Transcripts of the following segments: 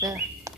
เด้อ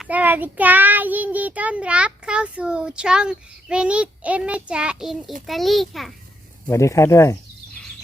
สวัสดีค่ะ ยินดีต้อนรับเข้าสู่ช่องเวนิสเอเมจาอินอิตาลีค่ะ สวัสดีค่ะด้วย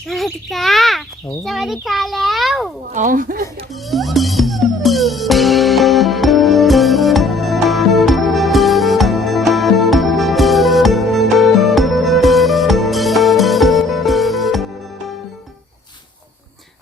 สวัสดีค่ะ โอ้ สวัสดีค่ะแล้ว เอา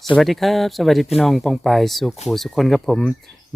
สวัสดีครับ สวัสดีพี่น้องปองปายสุขูสุคนกับผม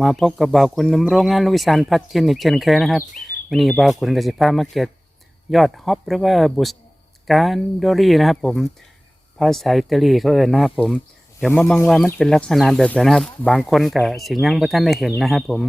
มาพบกับบ่าวคุณนุ่มโรงงานลูกอีสานพัดทินอีกเช่นเคยนะครับวันนี้บ่าวคุณกสิภามาเก็ตยอดฮอปหรือว่าบุสการโดรีนะครับผมภาษาอิตาลีเขาเอ่ยนะครับผม เดี๋ยวมาบังว่ามันเป็นลักษณะแบบไหนนะครับ บางคนกับสิยังบ่ท่านได้เห็นนะครับผม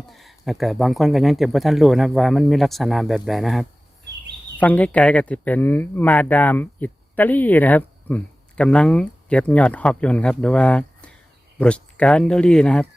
แล้วก็บางคนก็ยังเต็มบ่ท่านรู้นะครับว่ามันมีลักษณะแบบไหนนะครับ ฟังไกลๆก็จะเป็นมาดามอิตาลีนะครับอืมกำลังเก็บยอดฮอปอยู่นะครับหรือว่าบุสการโดรีนะครับ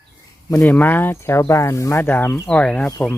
มันนี้มาแถวบ้านมาดามอ้อยนะครับผม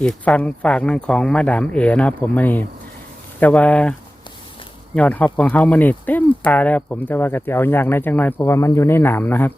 อีกฟังฝากหนึงของมาดามเอนะครับผมมันนี้แต่ว่ายอดฮอปของเฮามันนี้เต็มป่าแล้วครับผมแต่ว่าก็จะเอายากในอยจังหน่อยเพราะว่ามันอยู่ในหนามนะครับ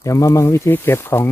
เดี๋ยวมาเมืองวิธีเก็บของ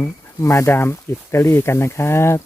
มาดามอิตาลีกันนะครับ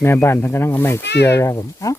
แม่บ้านเพิ่นกำลังเอาไม้เคลียร์อยู่ครับผมเอ้า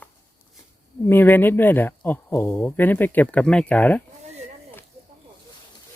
มีเวนิสด้วยเหรอโอ้โห เวนิสไปเก็บกับแม่จ๋าแล้ว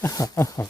อ้าวอ้าวอ้าว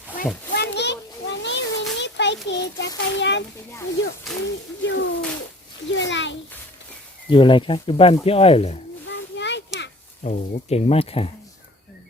วันนี้วันนี้วินนี่ไปขี่จักรยานอยู่อยู่อยู่ไรอยู่อะไรครับอยู่บ้านพี่อ้อยเหรออยู่บ้านพี่อ้อยค่ะโอ้โหเก่งมากค่ะ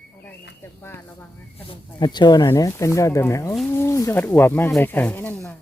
เอาได้นะจากบ้านระวังนะถ้าลงไปมาโชว์หน่อยเนี่ยเป็นยอดแบบไหนโอ้ยอดอวบมากเลยค่ะไอ้นั่นมา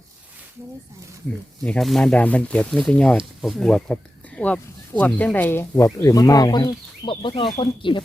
อืมนี่ครับมาดามเพันเก็บไม่ใช่ยอดอวบอวบครับอวบอวบจังใดอวบอึมบ่ทมาอกเลยคนครับบ่บ่ทอคนเกียบ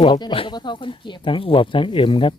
อวบจังใดก็บ่ทอคนเกียบทั้งอวบทั้งอึมครับ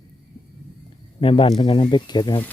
แม่บ้านเพิ่นกำลังไปเก็บนะครับ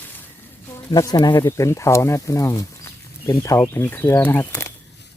ลักษณะก็จะเป็นเถานะพี่น้อง เป็นเถาเป็นเครือนะครับ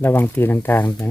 ระวังตีลังกลางนะ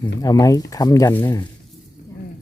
อืมเอาไม้ค้ำยันนะอืม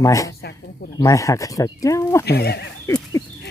ไม่สักเป็นคุณไม้หักกระจกเจ้า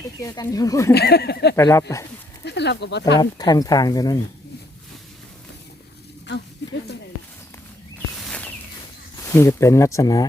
ไปเจอกันอยู่ไปรับรับกับบ่ไปทัรันบข้างทางตรงนั้นเอ้านี่จะเป็นลักษณะ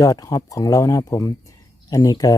ยอดฮอปของเรานะครับผม อันนี้ก็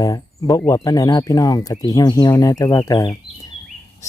บอวบปานไหนะครับพี่น้องกะติเหี่ยวเหี่ยวๆนะแต่ว่าก็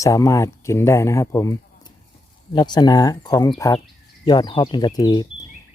สามารถกินได้นะครับผม ลักษณะของผักยอดฮอปเป็นกะติ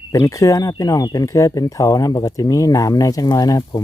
เป็นเครือนะครับพี่น้องเป็นเครือเป็นเถานะปกติมีหนามในจังน้อยนะครับผม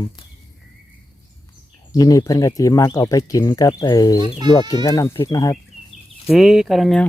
ยินดีเพิ่นกะติมักเอาไปกินกับไอ้ลวกกินกับน้ำพริกนะครับเอีกระเมียง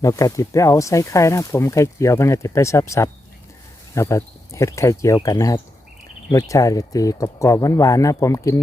เรากะติไปเอาใส่ไข่นะผมไข่เจียวเพิ่นกะติไปซับๆแล้วก็เฮ็ดไข่เจียวกันนะครับ รสชาติก็ตีกรอบๆหวานๆนะผมกิน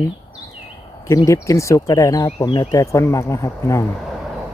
กินดิบกินสุกก็ได้นะครับผมแล้วแต่คนมักนะครับพี่น้อง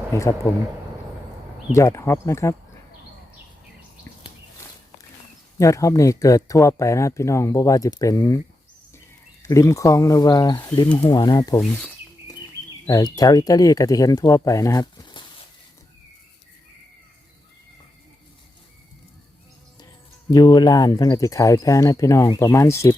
นี่ครับผมยอดฮอปนะครับ ยอดฮอปนี่เกิดทั่วไปนะพี่น้องบ่ว่าจะเป็นริมคลองหรือว่าริมหัวนะผมเอ่อแถวอิตาลีก็จะเห็นทั่วไปนะครับ อยู่ร้านเพิ่นก็จะขายแพงนะพี่น้องประมาณสิบ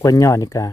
กว่ายอดนี่ก็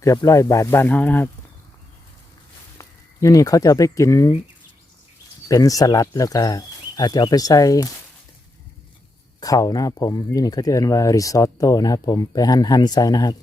เกือบร้อยบาทบ้านเฮานะครับอยู่นี่เขาจะเอาไปกินเป็นสลัดแล้วก็อาจจะเอาไปใส่เข่านะครับผมอยู่นี่เขาจะเรียกว่าริซอตโต้นะครับผมไปหั่นหั่นใส่นะครับ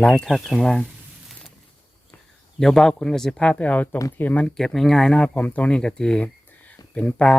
หลายคักข้างล่าง เดี๋ยวบ่าคุณกสิภาพไปเอาตรงที่มันเก็บง่ายๆนะครับผมตรงนี้ก็ที เป็นปลา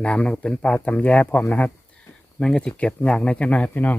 หนามแล้วก็เป็นปลาตำแย่พร้อมนะครับ มันก็ถิเก็บยากในจังหน่อยครับพี่น้อง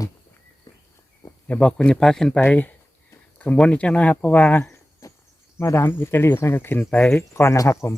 เดี๋ยวบอกคุณจะพาขึ้นไปข้างบนอีกจังหน่อยครับ เพราะว่ามาดามอิตาลีเพิ่นก็ขึ้นไปก่อนแล้วครับ ผม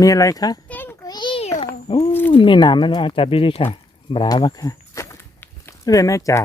มีอะไรคะ Tengo io โอ้มันมีหนามแล้วอาจับดีๆค่ะบราวะค่ะไม่เป็นแม่จ๋า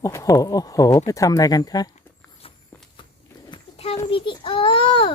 โอ้โห โอ้โห ไปทำอะไรกันคะทำวิดีโอ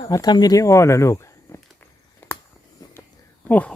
มาทำวิดีโอเหรอลูก โอ้โห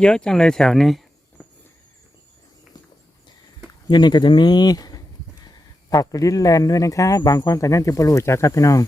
เยอะจังเลยแถวนี้อยูนี่ก็จะมีผักลิ้นแลนด์ด้วยนะคะบางคนก็ยังจะบรูจักครับพี่น้อง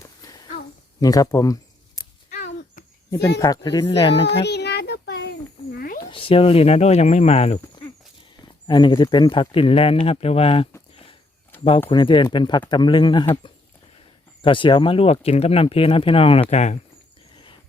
เอานี่ครับผมเอานี่เป็นผักลิ้นแลนด์นะครับเซโรีนาโดไปไหนเซียโรลีนาโดยังไม่มาลูกอันนี้ก็จะเป็นผักลิ้นแลนด์นะครับเรียกว่าเบาคุณเดือนเป็นผักตำลึงนะครับก็เสียวมาลวกกินกับน้ำพริกนะพี่น้องแล้วก็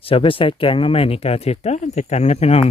เสียไปใส่แกงน้ำไม่นี่ก็ถือกันแต่กันครับพี่น้อง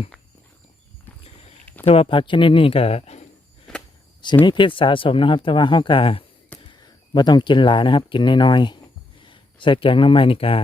แต่ว่าผักชนิดนี้ก็สิมีพิษสะสมนะครับ แต่ว่าเขาก็บ่ต้องกินหลายนะครับ กินน้อยๆใส่แกงน้ำไม้นี่กา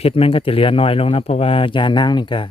พิษมันก็จะเหลือน้อยลงนะ เพราะว่ายานางนี่กา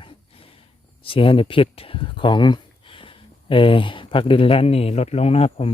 เสียในพิษของเอผักดินแลนนี่ลดลงนะครับผม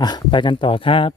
อะไปกันต่อครับ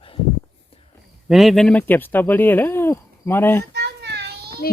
วันนี้วันนี้มาเก็บสตรอเบอรี่แล้วมาเลย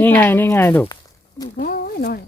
นี่ไงนี่ไงลูกโอ้ยน้อย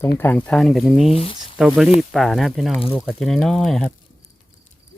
ตรงข้างทางนี่ก็จะมีสตรอเบอรี่ป่านะครับพี่น้องลูกก็จะน้อยๆครับ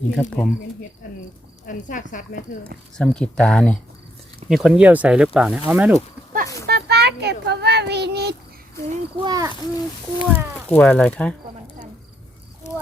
นี่ครับผมเป็นเห็ดอันอันซากสัตว์ไหมเธอซัมกิตาเนี่ยมีคนเยี่ยวใส่หรือเปล่าเนี่ยเอาไหมลูกป้าป้าป้าเก็บเพราะว่าวินิจอืมกลัวอืมกลัวกลัวอะไรคะกลัวมันคันกลัว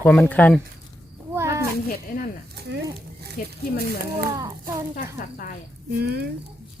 กลัวมันคันกลัวมันเหมือนเห็ดไอ้นั่นน่ะเห็ดที่มันเหมือนกลัวต้นซากสัตว์ตายอะอื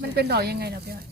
มมันเป็นดอกยังไงเราพี่อ้อย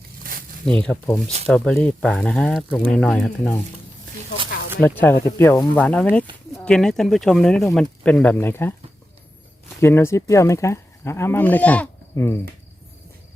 นี่ครับผมสตรอเบอรี่ป่านะครับลูกน้อยๆครับพี่น้องสีขาวๆไหมรสชาติก็จะเปรี้ยวอมหวานเอาไว้นิดกินให้ท่านผู้ชมดูนะลูกมันเป็นแบบไหนคะกินดูสิเปรี้ยวไหมคะเอาอ้ำอ้ำเลยค่ะ อืม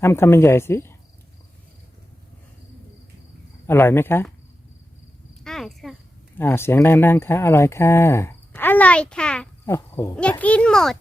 อ้ำคำมันใหญ่สิอร่อยไหมคะอ่าค่ะอ่าเสียงดังๆค่ะอร่อยค่ะ อร่อยค่ะโอ้โหอย่ากินหมด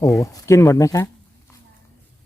โอ้กินหมดไหมคะ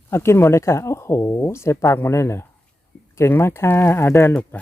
เอากินหมดเลยค่ะ โอ้โห ใส่ปากหมดเลยเหรอ เก่งมากค่ะเอาเดินลูกไป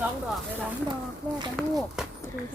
สองดอกเลยสองดอกแม่กับลูก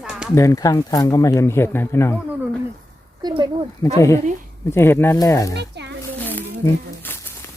สามเดินข้างทางก็มาเห็นเห็ดนะพี่น้องนู่นนู่นนู่นขึ้นไปนู่นไม่ใช่เห็ดไม่ใช่เห็ดนั่นแหละนะจ้า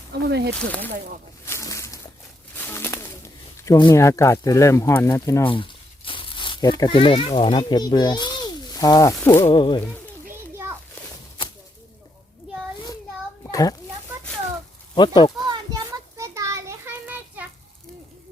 เอามาเป็นเห็ดเผือกมันใบออกอะช่วงนี้อากาศจะเริ่มร้อนนะพี่น้อง เห็ดก็จะเริ่มออกนะเห็ดเบื่อพ่อโอ้ย ดีๆเดี๋ยวเดี๋ยวลื่นล้ม ครับ แล้วก็ตก โอ้ตกก่อนเดี๋ยวมันไปดาเลยให้แม่จะ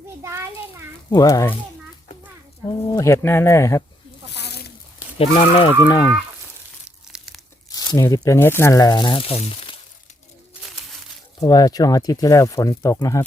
ไปดาเลยนะว้ายได้มาข้างหน้าจ้ะโอ้เห็ดหน้าแร่ครับเห็ดหน้าแร่พี่น้องนี่ที่เป็นเห็ดนั่นแหละนะครับผม เพราะว่าช่วงอาทิตย์ที่แล้วฝนตกนะครับ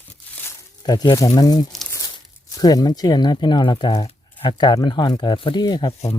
กระเจี๊ยบเนี่ยมันเพื่อนมันเชื่อนนะพี่น้องแล้วก็อากาศมันร้อนกับพอดีครับ ผม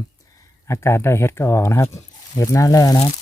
อากาศได้เห็ดก็ออกนะครับ เห็ดหน้าแร่นะครับ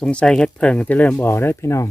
สงสัยเห็ดเพิ่งจะเริ่มออกได้วพี่น้อง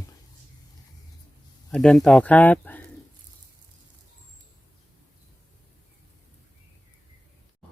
เอาเดินต่อครับ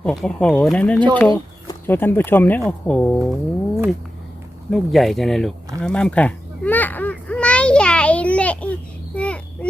โอ้โหนั่นนั่นนั่นโชว์โชว์ท่านผู้ชมเนี่ยโอ้โหลูกใหญ่จังเลยลูกอ้ามอ้ามค่ะไม่ไม่ใหญ่เล็ก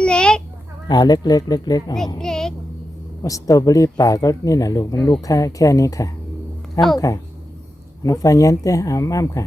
เล็กอ่าเล็กเล็กเล็กเล็กอ๋อเล็กเล็กสตรอเบอรี่ป่าก็นี่แหละลูกมันลูกแค่แค่นี้ค่ะอ้ามค่ะน้องฟาเยนเต้อ้ามอ้ามค่ะ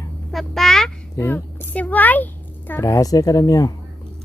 ป๊าป๊าสิสวยกราเซคาราเมียว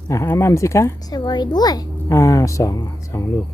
อ่าอ้ามอ้ามสิคะสวยด้วยอ่าสองสองลูก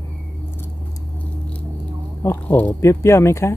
โอ้โห เปรี้ยวๆไหมคะ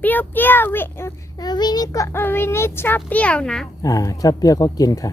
เปรี้ยวเปรี้ยววิเอ่อวินี่ก็เอ่อวินี่ชอบเปรี้ยวนะ อ่า ชอบเปรี้ยวก็กินค่ะ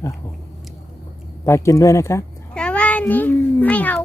โอ้โหปลากินด้วยนะคะแต่ว่าอันนี้ไม่เอา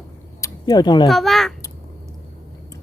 เปรี้ยวจังเลย เพราะว่า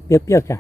เปรี้ยวๆจ้ะ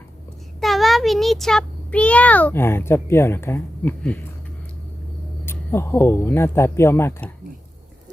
แต่ว่าวินี่ชอบเปรี้ยว อ่า ชอบเปรี้ยวนะคะอื้อหือ โอ้โห หน้าตาเปรี้ยวมากค่ะ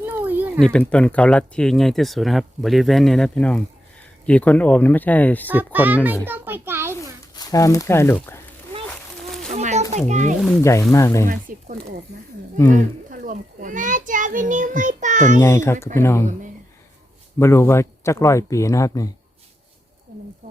หนูอยู่ไหนนี่เป็นต้นเกาลัดที่ใหญ่ที่สุดนะครับ บริเวณนี้นะพี่น้อง กี่คนโอบนี่ไม่ใช่สิบคนนั่นไม่เลยต้องไปไกลนะถ้าไม่ใช่ลูกไม่ไม่ต้องไปโอ้ไกโหลมันใหญ่มากเลปยระมาณสิบคนโอบนะอืม ถ้ารวมคนแม่จะวินี่ไม่ไปต้นใหญ่ครับกับพี่น้องแม่บรู้ว่าจักร้อยปีนะครับนี่มันก็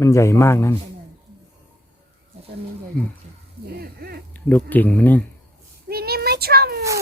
มันใหญ่มากนั่น ประมาณแล้วก็มีใหญ่ดูกิ่งมันนี่วินี่ไม่ ชอบงู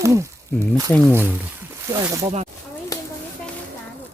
อืมไม่ใช่งูหรอกช่วยกับบ่มาเอาไว้ยืนตรงนี้ใกล้นะจ๊ะลูก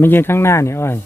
มายืนข้างหน้านี่อ้อย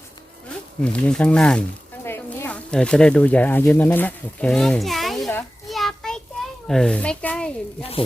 อืมยืนข้างหน้านี่ข้างในตรงนี้เหรอเออจะได้ดูใหญ่อายืนตรงนั้นนะโอเค จ๋าตรงนี้เหรออย่าไปใกล้เออไม่ใกล้โอ้โห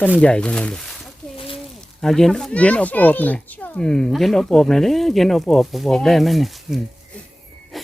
ต้นใหญ่จังเลยลูกโอเคเอายืนยืนอบๆหน่อยอืมยืนอบๆหน่อยเด้ยืนอบๆอบๆได้ไหมเนี่ยอืม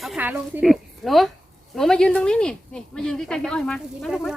เอาขาลงสิลูกหนูห นูมายืนตรงนี้นี่นี่มายืนใกล้ๆพี่อ้อยมามาลูกมา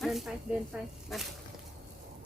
เดินไปเดินไปมา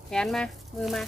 แขนมามือมา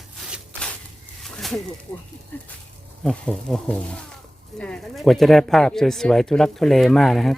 โอ้โหโอ้โหอ่ากว่าจะได้ภาพสวยๆทุลักทุเลมากนะครับ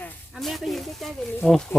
อะอะแม่ก็ยืนใกล้ๆแบบนี้โอ้โห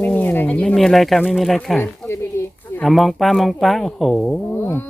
ไม่มีอะไรไม่มีอะไรค่ะไม่มีอะไรค่ะยืนดีๆยืนอะมองป้ามองป้าโอ้โห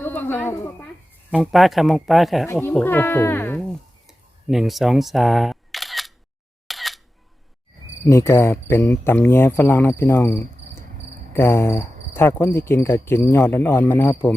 ลูกบังคับลูกบังคับ มองป้าค่ะมองป้าค่ะ โอ้โหยิ้โอ้มโหค่ะหนึ่งสองสาม นี่ก็เป็นตำแยฝรั่งนะพี่น้องก็ถ้าคนที่กินก็กินยอดอ่อนๆมันนะครับผม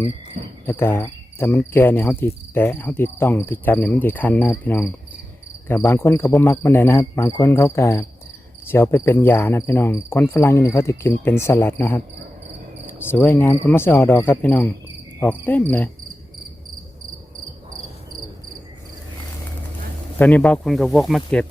แล้วก็แต่มันแก่เนี่ยเขาติดแตะเขาติดต้องติดจับเนี่ยมันติดคันนะพี่น้องก็บางคนก็บ่มักมันเลยนะครับ บางคนเขาก็เสียวไปเป็นยานะพี่น้อง คนฝรั่งนี่เขาจะกินเป็นสลัดนะครับ สวยงามก็มาสออดอกครับพี่น้อง ออกเต็มเลยตอนนี้บ้าวคุณกับวกมาเก็บ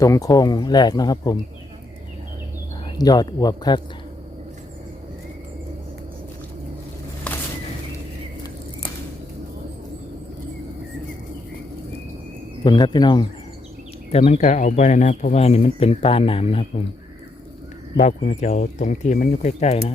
ตรงโค้งแรกนะครับผม ยอดอวบครับผลครับพี่น้อง แต่มันก็เอาได้นะ เพราะว่านี่มันเป็นปลาหนามนะครับผมบ้าคุณก็จะเอาตรงที่มันอยู่ใกล้ๆนะ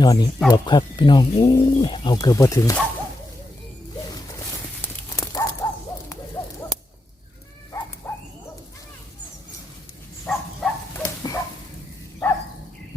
ยอดนี่อวบครับพี่น้องอู้เอาเกือบพอถึง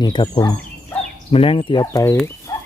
นี่ครับผมมแมลงก็จะเอาไป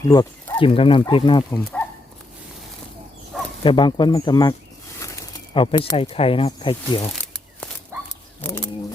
ลวกจิ้มกับน้ำพริกหนะครับผม แต่บางคนมันก็มัก เอาไปใส่ไข่นะครับไข่เกี่ยว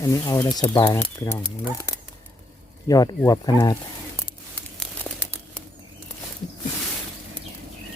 อันนี้เอาได้สบายนะพี่น้องยอดอวบขนาด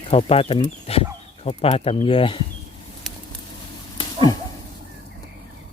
เขาปลาตันเขาปลาตำแย่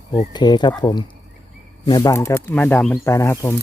โอเคครับผมแม่บ้านครับมาดามมันไปนะครับผม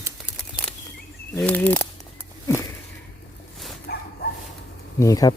นี่ครับ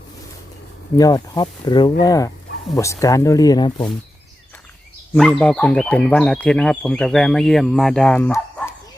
ยอดฮอปหรือว่าบสการโดรี่นะผมมันนี้บ้าวคนก็เป็นวันอาทิตย์นะครับ ผมกับแวะมาเยี่ยมมาดาม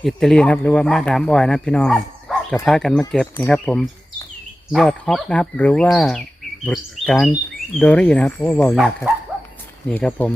อิตาลีนะครับ หรือว่ามาดามออยนะพี่น้องกับพากันมาเก็บนี่ครับ ผมยอดฮอปนะครับ หรือว่าบสการโดรี่นะครับโอ้เบายากครับ นี่ครับผม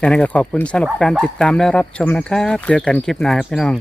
ยังไงก็ขอบคุณสำหรับการติดตามและรับชมนะครับ เจอกันคลิปหน้าครับพี่น้อง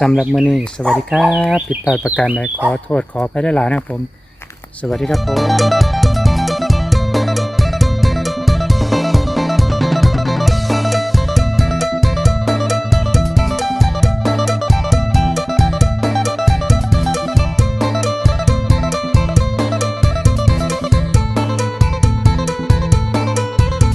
สำหรับมื้อนี้สวัสดีครับ ผิดพลาดประการใดขอโทษขอไปได้หลายนะครับผม สวัสดีครับผม